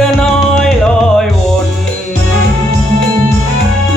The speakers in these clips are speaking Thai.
รือน้อยลอยวน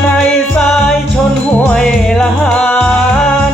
ในสายชนห้วยละหาน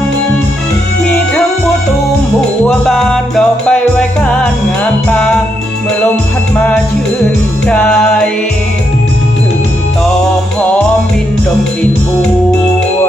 มีทั้งบัวตูมบัวบานดอกไปไว้การงามตา เมื่อลมพัดมาชื่นใจ ถึงตอมหอมบินดมกลิ่นบัว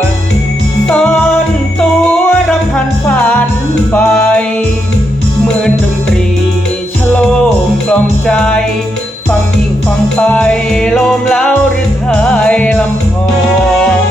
ตอนตัวรำพันฝันไป เหมือนดนตรีชโลมกล่อมใจ ไปลมเล้าหรือไทยลำพอง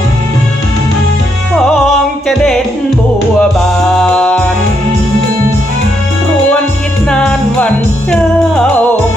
ทองจะเด็ดบัวบานรวนคิดนานวันเจ้า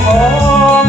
ของ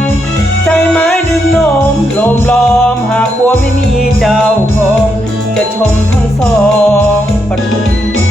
ใจไม้ดึงโน้มลมล้อมหากบัวไม่มีเจ้าของจะชมทั้งสองปทุม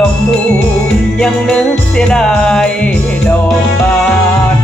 ดอกตูมยังนึกเสียดายดอกบาน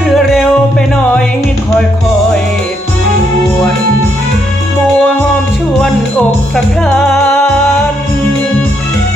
เรือเร็วไปหน่อยคอยคอยทวนบัวหอมชวนอกสะท้าน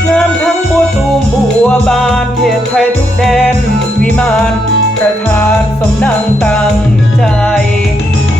งามทั้งบัวตูมบัวบานเทศไทยทุกแดนวิมานประทานสมดังตั้งใจ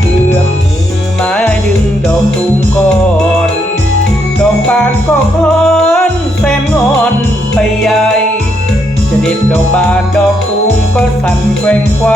เอื้อมมือไม้ดึงดอกตูมก่อน ดอกบานก็ ใหญ่จะเด็ดดอกบานดอกตูมก็สั่นแกว่งไกว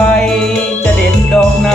จะเด็ดดอกไหน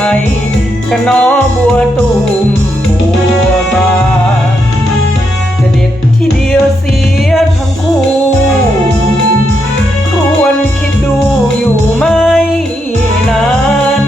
ก็นอบัวตูมบัวบานจะเด็ดที่เดียวเสียทั้งคู่ควรคิดดูอยู่ไหมนาน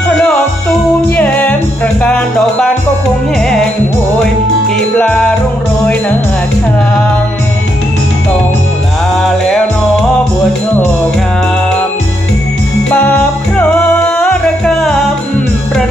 เพราะดอกตูมแย้มประการดอกบานก็คงแห้งโหยกีบลารุ่งโรยหน้าช่างต้อง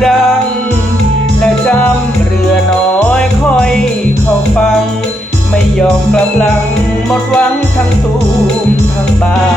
ดัง และจำเรือน้อยคอยเข้าฟัง ไม่ยอมกลับหลังหมดหวังทั้งตูมทั้งบา